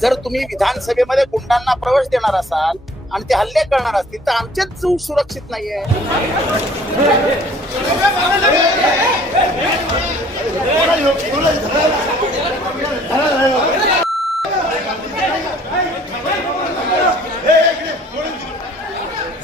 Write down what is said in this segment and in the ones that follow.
जर तुम्ही विधानसभेमध्ये गुंडांना प्रवेश देणार असाल आणि ते हल्ले करणार असतील तर आमचेच जीव सुरक्षित नाहीये.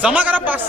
जमा करा पास.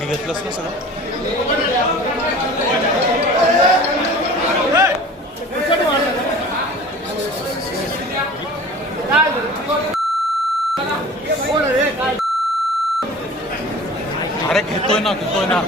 घेतलंच ना सगळं. अरे घेतोय ना घेतोय ना.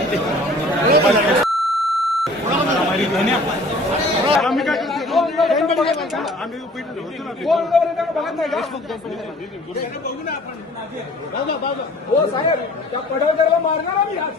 हो साहेब त्या पडवदाराला मारणार आम्ही आज.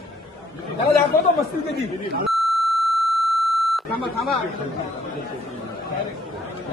त्याला दाखवतो मस्ती त्याची. थांबा थांबा.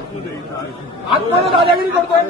आतमध्ये दादागिरी करतोय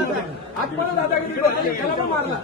आतमध्ये दादागिरी करतोय त्याला पण मारला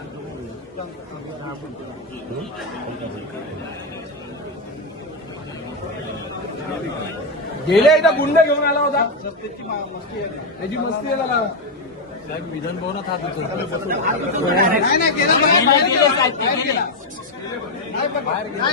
गेले एकदा गुंड घेऊन आला होता त्याची मस्ती यायला लावा विधान भवनात हात बाहेर गेला. बाहेर गेला.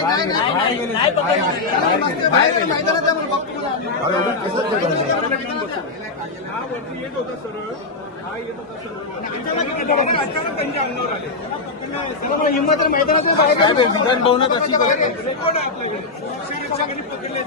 बाहेर गेला. बाहेर गेला. मैदानात आहे म्हणून बघतो मला. हा वरती येत होता सरळ. हा येत होता सरळ. अचानक येतो बघा, अचानक त्यांच्या अंगावर आले. त्याला हिंमत मैदानातून बाहेर गेले. विधान भवनात अशी रेकॉर्ड आहे आपल्याकडे. पकडले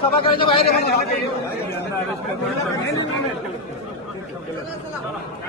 सभागृहाच्या बाहेर.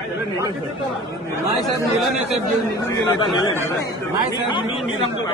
नाही साहेब नेलं नाही साहेब घेऊन निघून गेले नाही साहेब मी मी सांगतो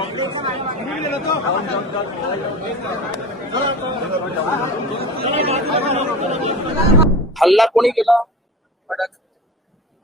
हल्ला कोणी केला?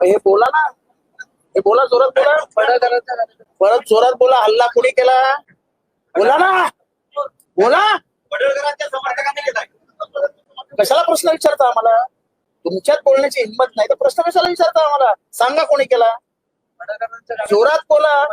हे बोला ना. हे बोला जोरात बोला. परत जोरात बोला हल्ला कोणी केला? बोला ना. बोला. समर्थकांनी केलाय. कशाला प्रश्न विचारता आम्हाला? तुमच्यात बोलण्याची हिंमत नाही. तर प्रश्न कशाला विचारता आम्हाला? सांगा कोणी केला? जोरात बोला.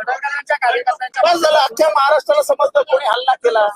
बस झालं. अख्ख्या महाराष्ट्राला समजतं कोणी हल्ला केला.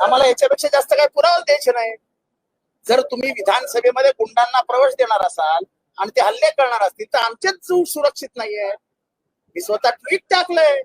आम्हाला याच्यापेक्षा जास्त काही पुरावा द्यायचे नाही. जर तुम्ही विधानसभेमध्ये गुंडांना प्रवेश देणार असाल आणि ते हल्ले करणार असतील तर आमचेच जीव सुरक्षित नाहीये. मी स्वतः ट्विट टाकलंय.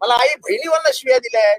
मला आई बहिणीवरनं शिव्या दिल्या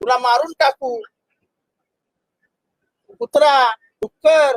तुला मारून टाकू. कुत्रा डुक्कर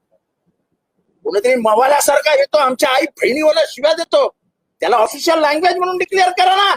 कोणीतरी मवाल्यासारखा येतो आमच्या आई बहिणीवाला शिव्या देतो. त्याला ऑफिशियल लँग्वेज म्हणून डिक्लेअर करा ना.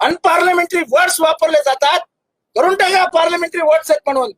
अनपार्लमेंटरी वर्ड्स वापरले जातात. करून टाका पार्लमेंटरी वर्ड्स आहेत म्हणून.